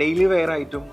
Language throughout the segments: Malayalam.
ഡെയിലി വെയർ ആയിട്ടും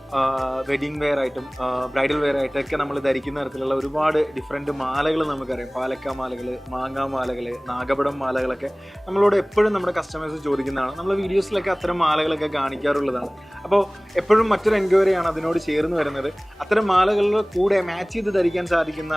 വെഡിങ് വെയർ ആയിട്ടും ബ്രൈഡൽ വെയർ ആയിട്ടും ഒക്കെ നമ്മൾ ധരിക്കുന്ന തരത്തിലുള്ള ഒരുപാട് ഡിഫറെന്റ് മാലകൾ നമുക്കറിയാം. പാലക്ക മാലകൾ മാങ്ങാ മാലകൾ നാഗപടം മാലകളൊക്കെ നമ്മളോട് എപ്പോഴും നമ്മുടെ കസ്റ്റമേഴ്സ് ചോദിക്കുന്നതാണ്. നമ്മൾ വീഡിയോസിലൊക്കെ അത്തരം മാലകളൊക്കെ കാണിക്കാറുള്ളതാണ്. അപ്പോൾ എപ്പോഴും മറ്റൊരു എൻക്വയറിയാണ് അതിനോട് ചേർന്ന് വരുന്നത്. അത്തരം മാലകളിൽ കൂടെ മാച്ച് ചെയ്ത് ധരിക്കാൻ സാധിക്കുന്ന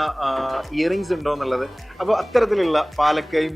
ഇയറിങ്സ് ഉണ്ടോ എന്നുള്ളത്. അപ്പോൾ അത്തരത്തിലുള്ള പാലക്കയും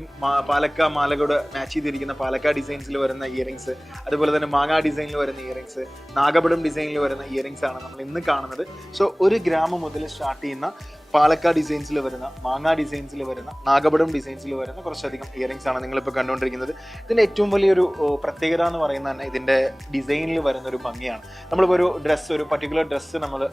പാലക്ക മാലകളോട് മാച്ച് ചെയ്തിരിക്കുന്ന പാലക്ക ഡിസൈൻസിൽ വരുന്ന ഇയറിങ്സ് അതുപോലെ തന്നെ മാങ്ങാ ഡിസൈനിൽ വരുന്ന ഇയറിങ്സ് നാഗപടം ഡിസൈനിൽ വരുന്ന ഇയറിങ്സ് ആണ് നമ്മൾ ഇന്ന് കാണുന്നത്. സോ ഒരു ഗ്രാമം മുതൽ സ്റ്റാർട്ട് ചെയ്യുന്ന പാലക്കാട് ഡിസൈൻസിൽ വരുന്ന മാങ്ങാ ഡിസൈൻസിൽ വരുന്ന നാഗപടം ഡിസൈൻസിൽ വരുന്ന കുറച്ചധികം ഇയറിങ്സ് ആണ് നിങ്ങളിപ്പോൾ കണ്ടുകൊണ്ടിരിക്കുന്നത്. ഇതിന്റെ ഏറ്റവും വലിയൊരു പ്രത്യേകത എന്ന് പറയുന്നത് തന്നെ ഇതിന്റെ ഡിസൈനിൽ വരുന്ന ഒരു ഭംഗിയാണ്. നമ്മളിപ്പോൾ ഒരു ഡ്രസ്സ് ഒരു പർട്ടിക്കുലർ ഡ്രസ്സ് നമ്മൾ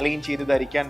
അലൈൻ ചെയ്ത് ധരിക്കാൻ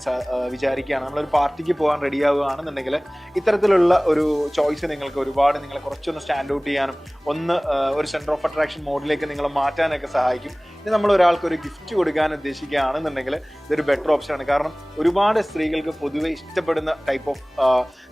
വിചാരിക്കുകയാണ്. നമ്മളൊരു പാർട്ടിക്ക് പോകാൻ റെഡി ആവുകയാണെന്നുണ്ടെങ്കിൽ ഇത്തരത്തിലുള്ള ഒരു ചോയ്സ് നിങ്ങൾക്ക് ഒരുപാട് നിങ്ങളെ കുറച്ചൊന്ന് സ്റ്റാൻഡ് ഔട്ട് ചെയ്യാനും ഒന്ന് ഒരു സെന്റർ ഓഫ് അട്രാക്ഷൻ മോഡിലേക്ക് നിങ്ങളെ മാറ്റാനൊക്കെ സഹായിക്കും. ഇനി നമ്മൾ ഒരാൾക്ക് ഒരു ഗിഫ്റ്റ് കൊടുക്കാൻ ഉദ്ദേശിക്കുകയാണെന്നുണ്ടെങ്കിൽ ഇതൊരു ബെറ്റർ ഓപ്ഷനാണ് കാരണം ഒരുപാട് സ്ത്രീകൾക്ക് പൊതുവെ ഇഷ്ടപ്പെടുന്ന ടൈപ്പ് ഓഫ്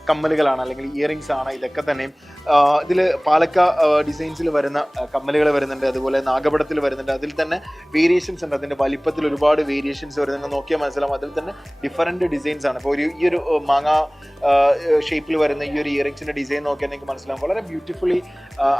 കമ്മലുകളാണ് അല്ലെങ്കിൽ ഇയറിങ്സ് ആണ്. ഇതൊക്കെ തന്നെയും ഇതിൽ പാലക്ക ഡിസൈൻസിൽ വരുന്ന കമ്മലുകൾ വരുന്നുണ്ട്. അതുപോലെ നാഗപടത്തിൽ വരുന്നുണ്ട്. അതിൽ തന്നെ വേരിയേഷൻസ് ഉണ്ട്. അതിന്റെ വലിപ്പത്തിൽ ഒരുപാട് വേരിയേഷൻസ് വരുന്നുണ്ട്. നോക്കിയാൽ മനസ്സിലാവും. അതിൽ തന്നെ ഡിഫറന്റ് ഡിസൈൻസ് ആണ്. ഇപ്പോൾ ഒരു ഈ ഒരു മാങ്ങ ഷേപ്പിൽ വരുന്ന ഈ ഒരു ഇയറിങ്സിന്റെ ഡിസൈൻ നോക്കിയാൽ നിങ്ങൾക്ക് മനസ്സിലാവും. വളരെ ബ്യൂട്ടിഫുള്ളി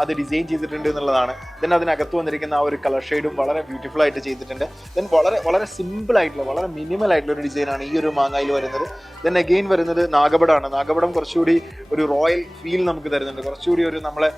അത് ഡിസൈൻ ചെയ്തിട്ടുണ്ട് എന്നുള്ളതാണ്. ദെൻ അതിനകത്ത് വന്നിരിക്കുന്ന ആ ഒരു കളർ ഷെയ്ഡും വളരെ ബ്യൂട്ടിഫുൾ ആയിട്ട് ചെയ്തിട്ടുണ്ട്. ദെൻ വളരെ വളരെ സിമ്പിൾ ആയിട്ടുള്ള വളരെ മിനിമൽ ആയിട്ടുള്ള ഒരു ഡിസൈനാണ് ഈ ഒരു മാങ്ങയിൽ വരുന്നത്. ദെൻ അഗെയിൻ വരുന്നത് നാഗപടമാണ്. നാഗപടം കുറച്ചുകൂടി ഒരു റോയൽ ഫീൽ നമുക്ക് തരുന്നുണ്ട്. കുറച്ചുകൂടി ഒരു നമ്മളെ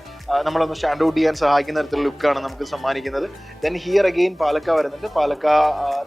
നമ്മളൊന്ന് സ്റ്റാൻഡ് ഔട്ട് ചെയ്യാൻ സഹായിക്കുന്ന തരത്തിലുള്ള ലുക്കാണ് നമുക്ക് സമ്മാനിക്കുന്നത്. ദെൻ ഹിയർ അഗെയിൻ പാലക്ക വരുന്നുണ്ട്. പാലക്ക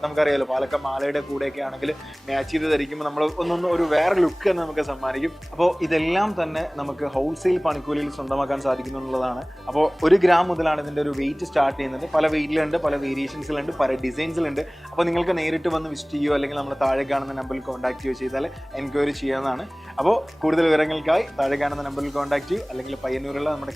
നമുക്കറിയാലോ പാലക്ക മാലയുടെ കൂടെയൊക്കെ ആണെങ്കിൽ മാച്ച് ചെയ്ത് ധരിക്കുമ്പോൾ നമ്മൾ ഒന്നൊന്ന് ഒരു വേറെ ലുക്ക് തന്നെ നമുക്ക് സമ്മാനിക്കും. അപ്പോൾ ഇതെല്ലാം തന്നെ നമുക്ക് ഹോൾസെയിൽ പണിക്കൂലിയിൽ സ്വന്തമാക്കാൻ സാധിക്കുന്നു എന്നുള്ളതാണ്. അപ്പോൾ ഒരു ഗ്രാം മുതലാണ് ഇതിന്റെ ഒരു വെയിറ്റ് സ്റ്റാർട്ട് ചെയ്യുന്നത്. പല വെയിറ്റിലുണ്ട് പല വേരിയേഷൻസിലുണ്ട് പല ഡിസൈൻസിലുണ്ട് അപ്പോൾ നിങ്ങൾക്ക് നേരിട്ട് വന്ന് വിസിറ്റ് ചെയ്യുകയോ അല്ലെങ്കിൽ നമ്മൾ താഴെ കാണുന്ന നമ്പറിൽ കോൺടാക്ട് ചെയ്യുകയോ ചെയ്താൽ എൻക്വയറി ചെയ്യാവുന്നതാണ് അപ്പോൾ കൂടുതൽ വിവരങ്ങൾക്കായി താഴെ കാണുന്ന നമ്പറിൽ കോൺടാക്ട് ചെയ്യൂ അല്ലെങ്കിൽ പയ്യന്നൂരുള്ള നമ്മുടെ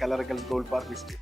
Kalarakkal gold park visit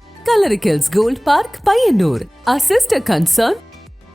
Gold Park, Payyanur. Assist a concern,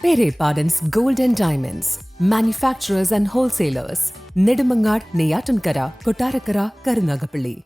Pere Pardon's Gold and Diamonds. Manufacturers and wholesalers. Nedumangad, Neyatankara, Kotarakara, Karunagapalli.